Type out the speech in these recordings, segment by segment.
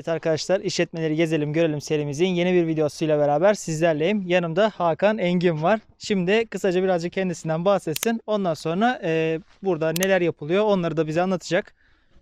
Evet arkadaşlar işletmeleri gezelim görelim serimizin yeni bir videosuyla beraber sizlerleyim. Yanımda Hakan Engin var. Şimdi kısaca birazcık kendisinden bahsetsin. Ondan sonra e, burada neler yapılıyor onları da bize anlatacak.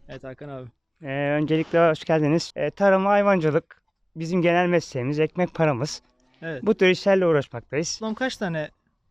Evet Hakan abi. Ee, öncelikle hoş geldiniz. Ee, tarım hayvancılık bizim genel mesleğimiz, ekmek paramız. Evet. Bu tür işlerle uğraşmaktayız. Toplam kaç tane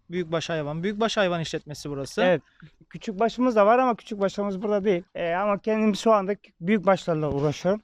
büyükbaş hayvan? Büyükbaş hayvan işletmesi burası. Evet, küçük başımız da var ama küçük başımız burada değil. Ee, ama kendim şu anda büyük başlarla uğraşıyorum.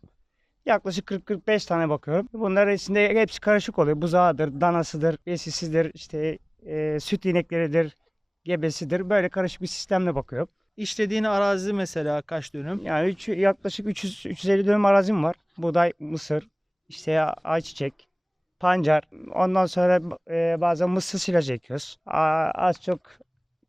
Yaklaşık 40-45 tane bakıyorum. Bunların içinde hepsi karışık oluyor. Buzağıdır, danasıdır, besisidir, işte e, süt inekleridir, gebesidir. Böyle karışık bir sistemle bakıyorum. İşlediğin arazi mesela kaç dönüm? Yani üç, yaklaşık 300 350 dönüm arazim var. Buğday, mısır, işte ayçiçek, pancar. Ondan sonra e, bazen mısır silajı ekiyoruz. A- az çok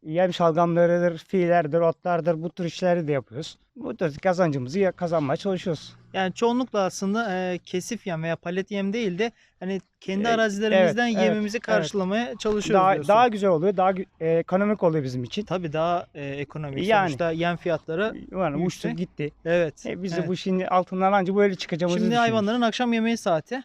yem şalgamlarıdır, fiillerdir, otlardır bu tür işleri de yapıyoruz. Bu tür kazancımızı ya- kazanmaya çalışıyoruz. Yani çoğunlukla aslında e, kesif yem veya palet yem değil de hani kendi E, arazilerimizden evet, evet, yemimizi karşılamaya çalışıyoruz Daha, diyorsun. daha güzel oluyor, daha e, ekonomik oluyor bizim için. Tabii daha e, ekonomik. Yani. Sonuçta yem fiyatları Yani uçtu gitti. evet. E, biz de evet. bu işin altından anca böyle çıkacağımızı Şimdi hayvanların akşam yemeği saati.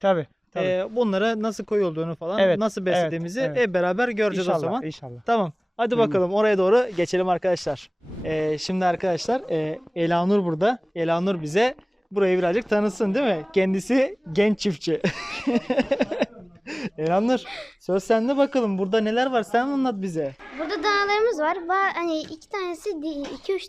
Tabii. tabii. E, bunlara nasıl koyulduğunu falan, Evet, nasıl evet, beslediğimizi evet. hep beraber göreceğiz inşallah, o zaman. inşallah. Tamam. Hadi bakalım oraya doğru geçelim arkadaşlar. E, şimdi arkadaşlar e, Elanur burada. Elanur bize burayı birazcık tanısın değil mi? Kendisi genç çiftçi. Elanur söz sende bakalım. Burada neler var sen anlat bize. Burada danalarımız var. Va- hani iki tanesi, di- iki üç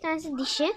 tanesi dişi.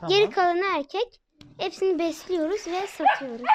Tamam. Geri kalanı erkek. Hepsini besliyoruz ve satıyoruz.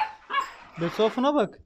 Beethoven'a bak.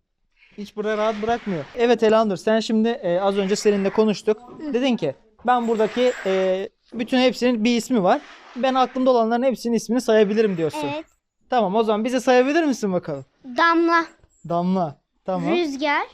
Hiç buraya rahat bırakmıyor. Evet Elanur sen şimdi e, az önce seninle konuştuk. Dedin ki ben buradaki e, bütün hepsinin bir ismi var. Ben aklımda olanların hepsinin ismini sayabilirim diyorsun. Evet. Tamam o zaman bize sayabilir misin bakalım? Damla, Damla. Tamam. Rüzgar,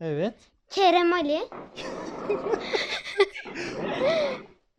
Evet. Kerem Ali.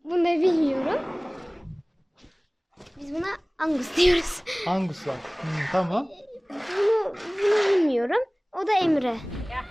Bunları bilmiyorum. Biz buna Angus diyoruz. Angus var. Hmm, tamam. Bunu, bunu bilmiyorum. O da Emre. Ya,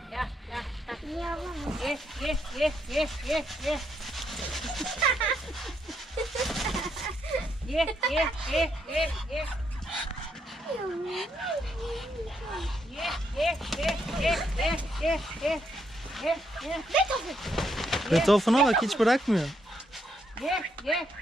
Beethoven'a bak hiç bırakmıyor.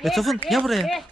Beethoven ya buraya.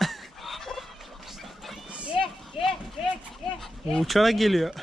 O uçarak geliyor.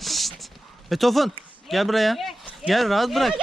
Şşt. Beethoven gel buraya. Gel rahat bırak.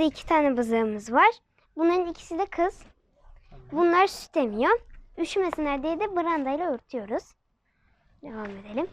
Burada da iki tane bızığımız var. Bunların ikisi de kız. Bunlar süt emiyor. Üşümesinler diye de brandayla örtüyoruz. Devam edelim.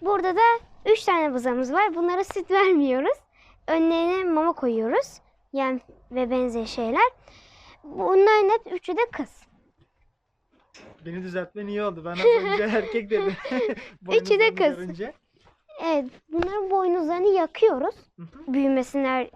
Burada da üç tane bızığımız var. Bunlara süt vermiyoruz. Önlerine mama koyuyoruz. Yem ve benzeri şeyler. Bunların hep üçü de kız. Beni düzeltmen iyi oldu. Ben az önce erkek dedim. Üçü de kız. görünce. Evet, bunların boynuzlarını yakıyoruz. Hı hı. Büyümesinler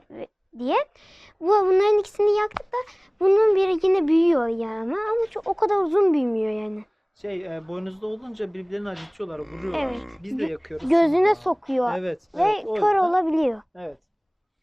diye. Bu bunların ikisini yaktık da bunun biri yine büyüyor yani ama çok, o kadar uzun büyümüyor yani. Şey e, boynuzda olunca birbirlerini acıtıyorlar, vuruyorlar. Evet. Biz de yakıyoruz. Gözüne sokuyor Evet. ve evet, kör yüzden- olabiliyor. Evet.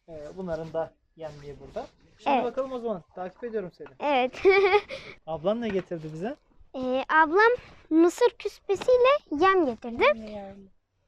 Ee, bunların da yenmeyi burada. Şimdi Evet. bakalım o zaman. Takip ediyorum seni. Evet. Ablan ne getirdi bize? Ee, ablam mısır küspesiyle yem getirdi.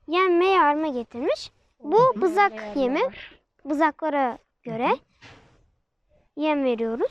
Yem ve yarma getirmiş. Bu bızak yemi. Bızaklara göre yem veriyoruz.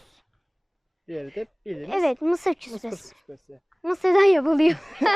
Diğeri de bildiğiniz Evet mısır mısır küspesi. küspesi. Mısırdan yapılıyor.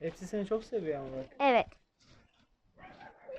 Hepsi seni çok seviyor ama bak. Evet.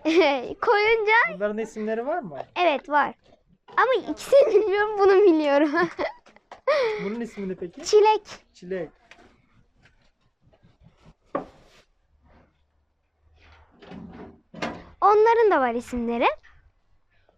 Koyunca Bunların isimleri var mı? evet var. Ama ikisini bilmiyorum bunu biliyorum. Bunun ismi ne peki? Çilek. Çilek. Onların da var isimleri.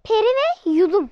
Peri ve yudum.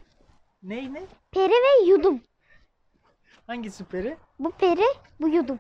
Ney ne? Peri ve yudum. Hangisi peri? Bu peri, bu yudum.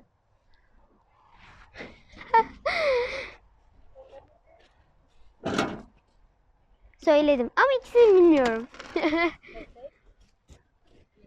Söyledim ama ikisini bilmiyorum.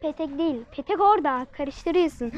Petek değil. Petek orada. Karıştırıyorsun.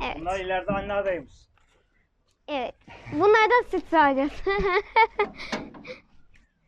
Evet. Bunlar ileride anne adayımız. Evet. Bunlardan süt sağacağız.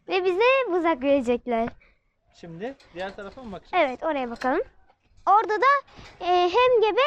Ve bize buzak verecekler. Şimdi diğer tarafa mı bakacağız? Evet oraya bakalım. Orada da e, hem gebe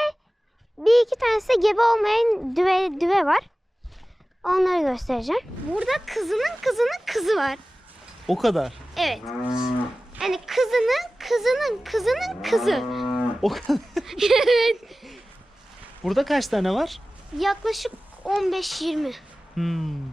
bir iki tanesi de gebe olmayan düve, düve var. Onları göstereceğim. Burada kızının kızının kızı var. O kadar. Evet. Yani kızının kızının kızının kızı. O kadar. evet. Burada kaç tane var? Yaklaşık 15-20. Hmm.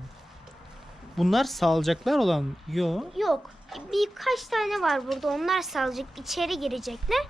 Bunlar sağlıcaklar olan. Yo. Yok. Birkaç tane var burada. Onlar salacak. içeri girecekler.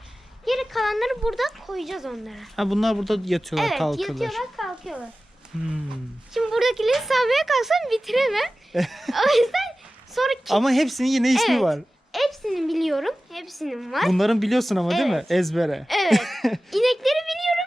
Geri kalanları burada koyacağız onlara. Ha bunlar burada yatıyorlar, evet kalkıyorlar. yatıyorlar kalkıyorlar. Hmm. Şimdi buradakileri saymaya kalksam bitiremem. o yüzden sonra ki- Ama hepsinin yine ismi Evet. var. hepsini biliyorum. Hepsinin var. Bunların biliyorsun ama değil mi? Evet. Ezbere. Evet. İnekleri biliyorum.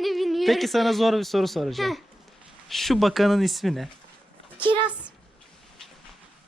Yani bilmiyorum. Peki sana zor bir soru soracağım. Heh. Şu bakanın ismi ne? Kiraz.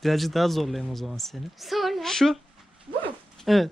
Birazcık daha zorlayayım o zaman seni. Sonra. Şu. Bu mu? Evet.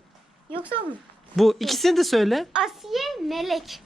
Yoksa o mu? Bu ikisini de söyle. Asiye Melek.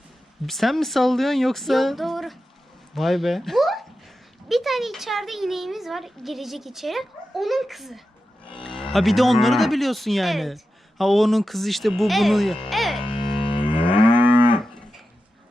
Sen mi sallıyorsun yoksa? Yok doğru. Vay be. Bir tane içeride ineğimiz var. Girecek içeri. Onun kızı. Ha bir de onları da biliyorsun yani. Evet. Ha onun kızı işte bu bunu. ya- Evet.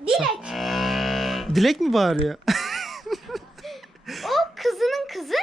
Dilek. Dilek mi bağırıyor? O kızının kızı.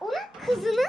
Onun kızının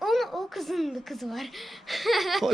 onun o kızının da kızı var.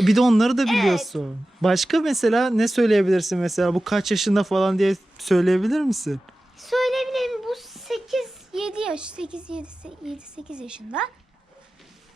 bir de onları da biliyorsun. Başka mesela ne söyleyebilirsin mesela bu kaç yaşında falan diye söyleyebilir misin? Söyleyebilirim bu 8 7 yaş 8 7 7 8 yaşında.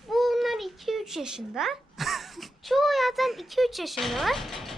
Bunlar 2 3 yaşında. Çoğu zaten 2 3 yaşındalar.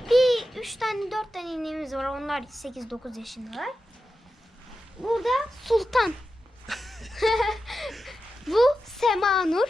Bir 3 tane 4 tane ineğimiz var. Onlar 8 9 yaşındalar. Burada Sultan. bu Semanur.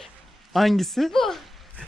Hangisi? Bu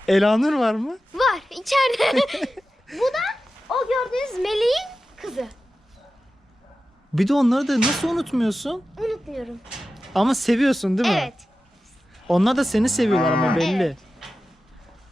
Elanur var mı? var içeride. bu da o gördüğünüz meleğin kızı. Bir de onları da nasıl unutmuyorsun? Unutmuyorum. Ama seviyorsun değil mi? Evet. Onlar da seni seviyorlar ama belli. Evet.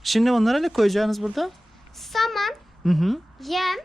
Şimdi onlara ne koyacaksınız burada? Saman, Hı hı. yem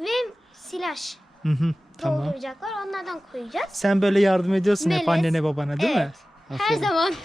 ve silaj Hı hı. Tamam. dolduracaklar. Onlardan koyacağız. Sen böyle yardım ediyorsun hep Melez. annene babana değil mi? Her Aferin. zaman.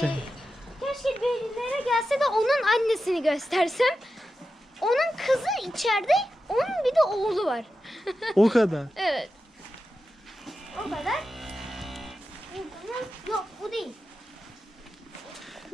Şey, Keşke beylilere gelse de onun annesini göstersem. Onun kızı içeride, onun bir de oğlu var. o kadar. Evet. O kadar. Yok bu değil.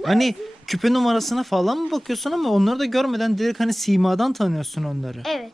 Hani küpe numarasına falan mı bakıyorsun ama onları da görmeden direkt hani simadan tanıyorsun onları. Evet.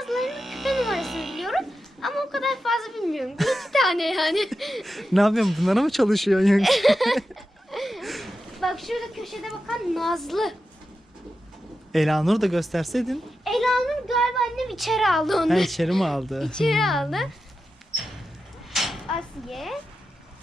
Bazılarının küpe numarasını biliyorum ama o kadar fazla bilmiyorum. Bir iki tane yani. Ne yapıyorsun? Bunlara mı çalışıyorsun yoksa? Bak şurada köşede bakan Nazlı. Elanur da gösterseydin. Elanur galiba annem içeri aldı onu. Ha içeri mi aldı? İçeri aldı. Asiye.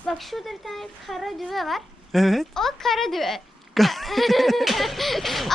Bak şurada bir tane kara düve var. Evet. O kara düve.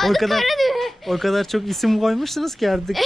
O kadar o kadar çok isim koymuşsunuz ki artık.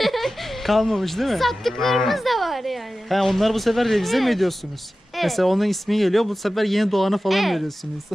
Kalmamış değil mi? Sattıklarımız da var yani. Ha, onları bu sefer revize mi ediyorsunuz? Evet. Mesela onun ismi geliyor bu sefer yeni doğana falan Evet. veriyorsunuz.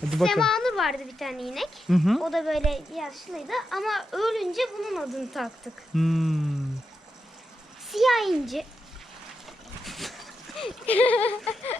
Hadi bakalım. Semanur vardı bir tane inek. Hı hı. O da böyle yaşlıydı ama ölünce bunun adını taktık. Hmm. Siyah inci.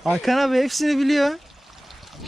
Hakan abi hepsini biliyor.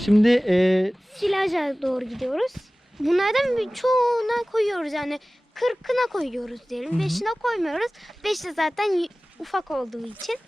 Şimdi e, Silaja doğru gidiyoruz. Bunlardan bir çoğuna koyuyoruz yani. Kırkına koyuyoruz diyelim. Beşine koymuyoruz. Beş de zaten ufak olduğu için.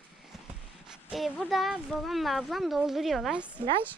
Ee, burada babamla ablam dolduruyorlar silaj.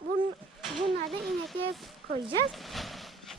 Bun, bunları da ineklere koyacağız.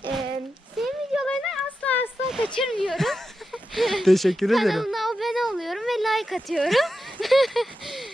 Ee, senin videolarını asla asla kaçırmıyorum. teşekkür ederim. Kanalıma abone oluyorum ve like atıyorum.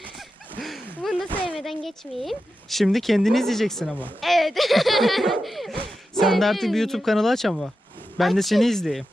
Bunu da sevmeden geçmeyeyim. Şimdi kendini izleyeceksin ama. Evet. Sen de artık bir YouTube kanalı aç ama. Ben de seni izleyeyim.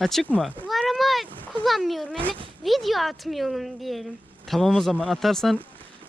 Açık mı? Var ama kullanmıyorum. Yani video atmıyorum diyelim. Tamam o zaman atarsan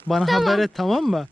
bana haber et tamam mı?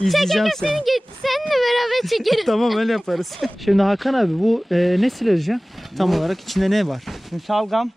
İzleyeceğim seni. Git seninle beraber çekelim. tamam öyle yaparız. Şimdi Hakan abi bu e, ne silajı? Tam olarak içinde ne var? Şimdi şalgam,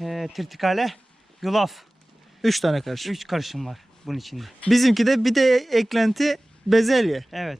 e, tirtikale, yulaf. 3 tane karışım. Üç karışım var bunun içinde. Bizimki de bir de eklenti bezelye. Evet.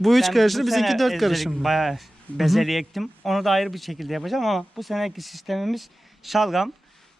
Bu 3 Ben karışım bu bizimki sene 4 ezelik karışım. Bayağı bezelye ektim. Onu da ayrı bir şekilde yapacağım ama bu seneki sistemimiz şalgam,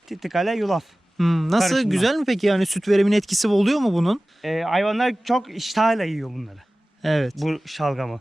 tirtikale, yulaf. Hmm, nasıl karışımlar. güzel mi peki yani süt veriminin etkisi oluyor mu bunun? E, hayvanlar çok iştahla yiyor bunları. Evet. bu şalgamı.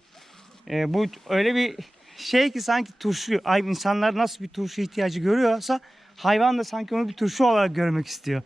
Ee, bu öyle bir şey ki sanki turşu, ay insanlar nasıl bir turşu ihtiyacı görüyorsa hayvan da sanki onu bir turşu olarak görmek istiyor.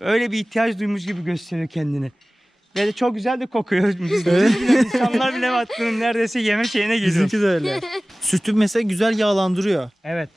Öyle bir ihtiyaç duymuş gibi gösteriyor kendini. Ve de çok güzel de kokuyor. Biz Evet. bile, insanlar bile neredeyse yeme şeyine geliyor. Bizimki de öyle. Sütü mesela güzel yağlandırıyor. Evet,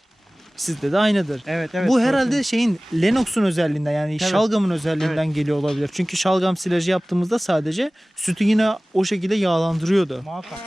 Sizde de aynıdır. evet, evet. Bu herhalde şeyin Lennox'un özelliğinden yani Evet. şalgamın özelliğinden geliyor olabilir. Çünkü şalgam silajı yaptığımızda sadece sütü yine o şekilde yağlandırıyordu. Muhakkak.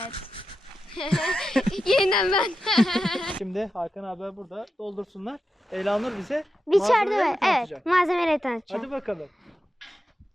Yeniden ben. Şimdi Hakan abi burada doldursunlar. Elanur bize Bir içeride malzemeleri. Evet tanıtacak. malzemeleri tanıtacağım. Hadi bakalım.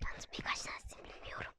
Yalnız birkaç tanesini bilmiyorum.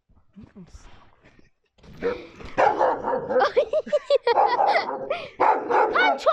Panço.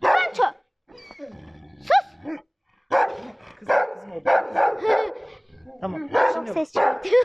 Panço. Kızım kızım orada. tamam. Şimdi ses çıkartıyor.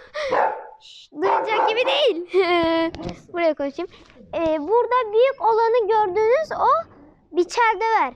Duyacak gibi değil. Buraya koşayım. Ee, burada büyük olanı gördüğünüz o biçerde ver.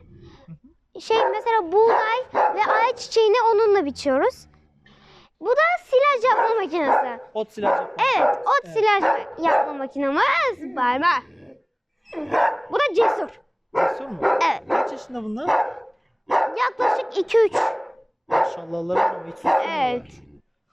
Şey mesela buğday ve ayçiçeğini onunla biçiyoruz. Bu da silaj yapma makinesi. ot silaj yapma. Evet, ot Evet. silaj yapma makinemiz barbar. Bu da cesur. Cesur mu? Evet, Kaç yaşında bunlar? yaklaşık 2-3. Maşallahları var. Evet.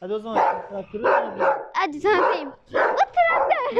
Hadi o zaman traktörü tanıtayım. Hadi tanıtayım. Bu traktör.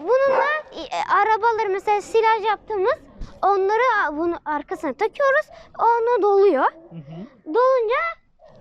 Bununla e, arabaları mesela silaj yaptığımız onları bunu arkasına takıyoruz. Onu doluyor. Hı hı. Dolunca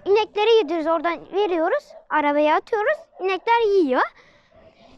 inekleri yediriyoruz. Oradan veriyoruz. Arabaya atıyoruz. İnekler yiyor.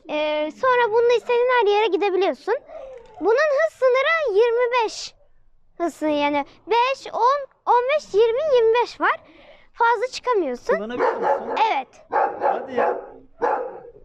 Ee, sonra bununla istediğin her yere gidebiliyorsun. Bunun hız sınırı 25. Hız sınırı yani 5, 10, 15, 20, 25 var. Fazla çıkamıyorsun. Kullanabiliyor musun? Evet. Hadi ya.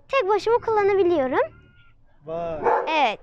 Tek başıma kullanabiliyorum. Vay. Evet.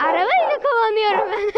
Arabayla kullanıyorum ben.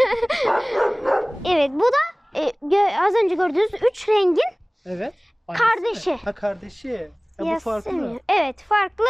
evet bu da e, gö- az önce gördüğünüz üç rengin Evet. Annesi Kardeşi. mi? Ha kardeşi. Ya bu farklı. Yasemin. Evet farklı.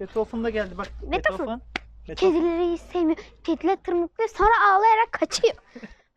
Beethoven da geldi bak. Beethoven. Beethoven. Beethoven. Kedileri hiç sevmiyor. Kediler tırmıklıyor sonra ağlayarak kaçıyor.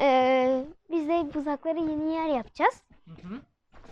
Ee, biz de buzakları yeni yer yapacağız. Hı hı.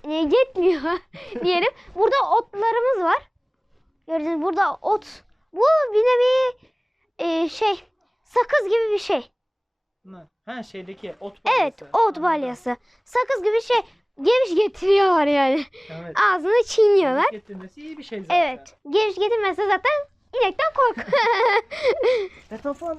E, yetmiyor diyelim. Burada otlarımız var. Gördüğünüz burada ot. Bu bir nevi e, şey sakız gibi bir şey. Ha şeydeki ot Evet balyası. ot Anladım. balyası. Sakız gibi şey. Geviş getiriyorlar yani. Evet. Ağzını çiğniyorlar. Getirmesi iyi bir şey zaten. Evet. Geviş getirmezse zaten inekten kork. Beethoven.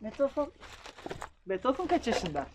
Beethoven. Beethoven kaç yaşında?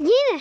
Yine.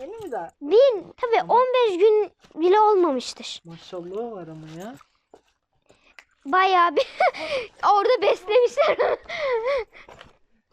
Yeni mi daha? Bin tabii Ama- 15 gün bile olmamıştır. Maşallah var ama ya. Bayağı bir orada beslemişler.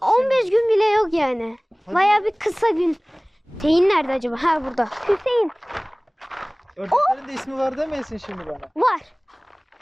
15 gün bile yok yani. Hadi. Bayağı bir kısa gün. Hüseyin nerede acaba? Ha burada. Hüseyin Ördeklerin de ismi var demeyesin şimdi bana. var.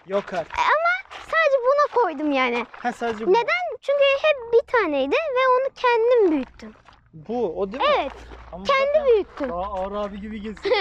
Yok artık. Ama sadece buna koydum yani. Ha sadece bu. Neden? Çünkü hep bir taneydi ve onu kendim büyüttüm. Bu o değil mi? Evet, Ama kendi büyüttüm. Daha ağır abi gibi geziyor.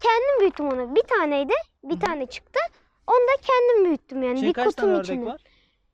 kendim büyüttüm onu. Bir taneydi, bir tane çıktı. Onu da kendim büyüttüm yani şey bir kaç tane kutunun ördek içinde. var?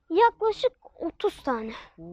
Yaklaşık 30 tane. Oo.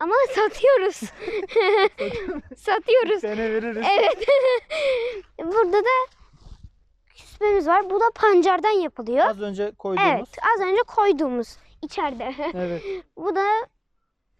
Ama satıyoruz. satıyoruz. Sene veririz. Evet. Burada da küspemiz var. Bu da pancardan yapılıyor. Az önce koyduğumuz. Evet, az önce koyduğumuz içeride. Evet. Bu da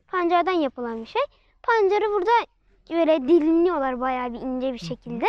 pancardan yapılan bir şey. Pancarı burada böyle dilimliyorlar bayağı bir ince bir şekilde.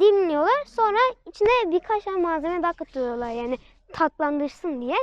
Dilimliyorlar. Sonra içine birkaç tane malzeme daha katıyorlar yani tatlandırsın diye.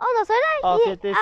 Ondan sonra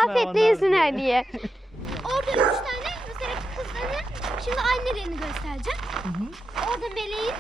Afiyetle yesinler diye. Orada üç tane mesela kızların şimdi annelerini göstereceğim. Hı hı. Orada Meleğin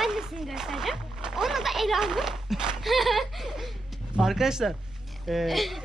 annesini göstereceğim. Onun da Elanur. Arkadaşlar e,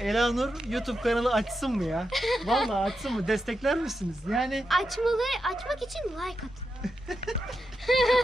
Elanur YouTube kanalı açsın mı ya? Vallahi açsın mı? Destekler misiniz? Yani Açmalı, açmak için like atın.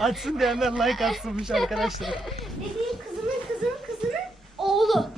Açsın diyenler like atsınmış arkadaşlar. Dediğim kızının kızının kızının oğlu.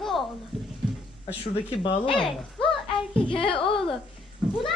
Bu oğlu. Ha, şuradaki bağlı olan Evet mı? bu erkek oğlu. Bu da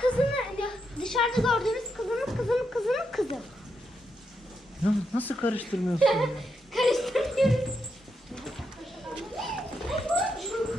kızını dışarıda gördüğümüz kızının kızının kızının kızı. Ya Nasıl karıştırmıyorsun ya? Karıştırmıyoruz. Ay, boncuk.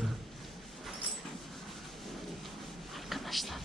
Arkadaşlar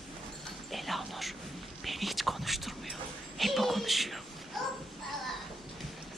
Elanur beni hiç konuşturmuyor. Hep o konuşuyor.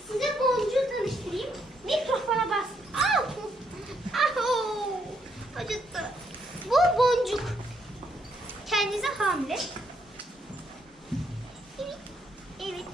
Size boncuğu tanıştırayım. Mikrofona bas. Au! Aho! Acıttı. Bu boncuk. Kendisi hamile. Evet. Evet.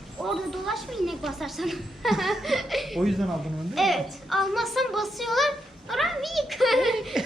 Orada dolaşma inek basarsan. O yüzden aldın onu değil mi? evet. Almazsan basıyorlar. Sonra miyik.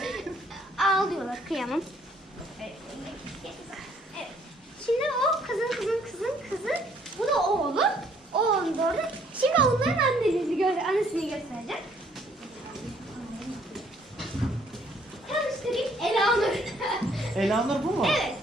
Ağlıyorlar. Kıyamam. Evet. Şimdi o kızın kızın kızın kızı. Bu da oğlu. Oğlum doğru. Şimdi onların annelerini gö annesini göstereceğim. Tanıştırayım. Elanur. Elanur bu mu? evet.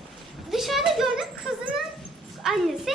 Dışarıda gördük kızının annesi.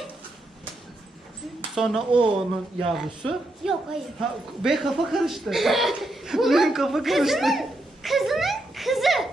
Sonra o onun yavrusu. Yok hayır. Ha, be kafa karıştı. Benim kafa karıştı. Kızının, kızının kızı.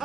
O.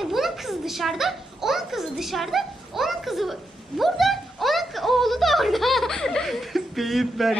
E, bunun kızı dışarıda, onun kızı dışarıda, onun kızı burada, onun oğlu da orada. Beyin ben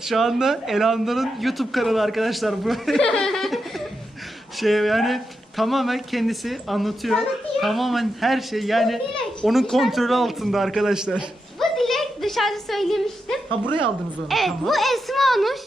Şu anda Elanur'un YouTube kanalı arkadaşlar bu. şey yani tamamen kendisi anlatıyor. Tamamen her şey yani onun kontrolü altında arkadaşlar. Dışarıda söylemiştim. Ha buraya aldınız onu. Evet tamam. bu Esma'mış.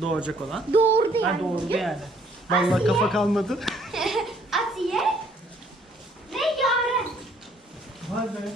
Doğacak olan. Doğurdu Ha yani. doğru bugün. yani. Vallahi kafa kalmadı. Asiye ve Yaren. Vay be.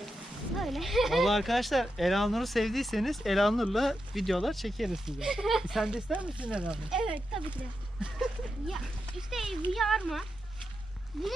Böyle. Vallahi arkadaşlar Elanur'u sevdiyseniz Elanur'la videolar çekeriz size. E, Sen de ister misin Elanur? evet tabii ki de. ya, işte bu yarma. Bunun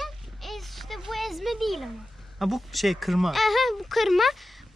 işte bu ezme değil ama. Ha bu şey kırma. Aha bu kırma.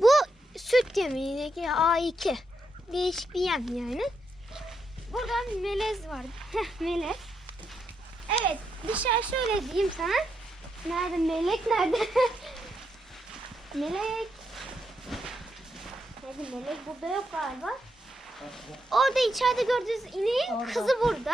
Bu süt yemeği A2. Değişik bir yem yani. Burada melez var. Melez. Evet dışarı şöyle diyeyim sana. Nerede melek nerede? melek. Nerede melek burada yok galiba. Orada içeride gördüğünüz ineğin kızı burada.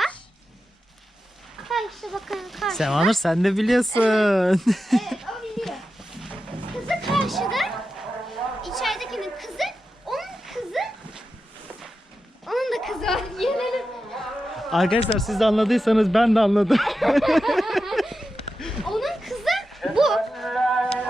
Ha işte bakın karşıda. Sevanur sen de biliyorsun. Evet o biliyor. Kızı karşıda. İçeridekinin kızı. Onun kızı. Onun da kızı var. Yenelim. arkadaşlar siz de anladıysanız ben de anladım. Onun kızı bu.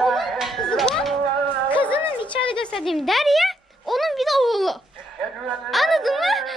Onun kızı bu. Kızının içeride gösterdiğim Derya. Onun bir de oğlu. Anladın mı?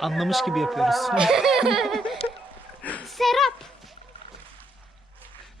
Anlamış gibi yapıyoruz. Serap.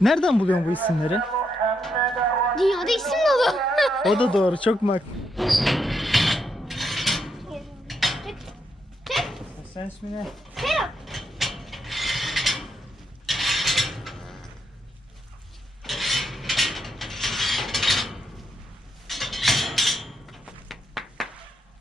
Nereden buluyorsun bu isimleri? O da doğru çok mak. Sen ismini Serap.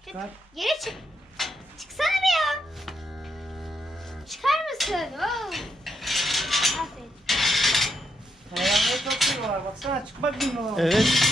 Çık. Geri çık. Çıksana bir ya. Çıkar mısın? Oo. Aferin. Hayvanları çok seviyorlar. Baksana çık bak bilmiyorum. Evet.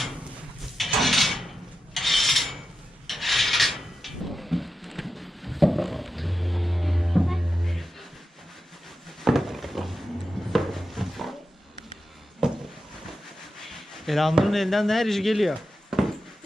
Elanur'un elinden de her iş geliyor.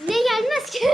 Ne gelmez ki?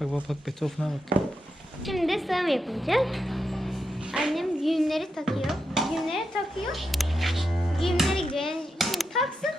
Bak bak bak Beethoven'a bak. Şimdi sığım yapacağız. Annem düğümleri takıyor. Düğümleri takıyor. Düğümlere gidiyor. Yani şimdi taksın.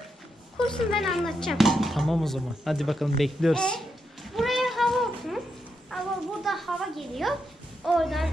Kursun ben anlatacağım. Tamam o zaman. Hadi bakalım bekliyoruz. E, buraya hava olsun. Hava burada hava geliyor. Oradan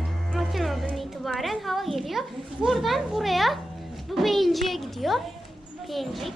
makineden itibaren hava geliyor. Buradan buraya bu beyinciye gidiyor. Beyincik.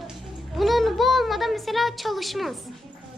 Bunun bu olmadan mesela çalışmaz.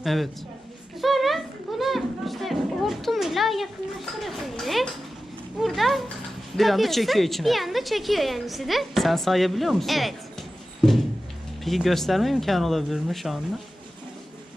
Evet. Sonra bunu işte hortumuyla yakınlaştırıyorsun yine. Burada Bir anda takıyorsun, çekiyor içine. Bir anda çekiyor yani sizi. Sen sayabiliyor musun? Evet. Peki gösterme imkanı olabilir mi şu anda?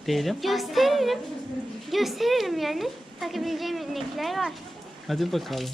Değilim. Gösteririm. Gösteririm yani. Takabileceğim inekler var. Hadi bakalım.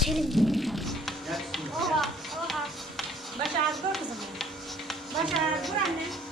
Geçelim. Baş ağrı kızım. Baş ağrı anne.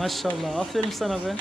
Maşallah. Aferin sana be.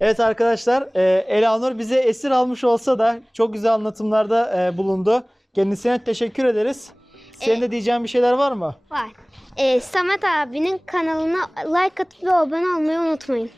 Evet arkadaşlar, e, Elanur bize esir almış olsa da çok güzel anlatımlarda e, bulundu. Kendisine teşekkür ederiz. Senin de diyeceğin bir şeyler var mı? Var. Ee, Samet abinin kanalına like atıp ve abone olmayı unutmayın.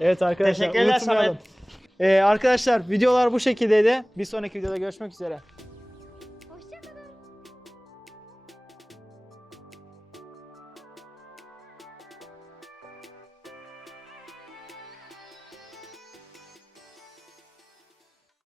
Evet arkadaşlar, Teşekkürler unutmayalım. E, arkadaşlar videolar bu şekildeydi. Bir sonraki videoda görüşmek üzere.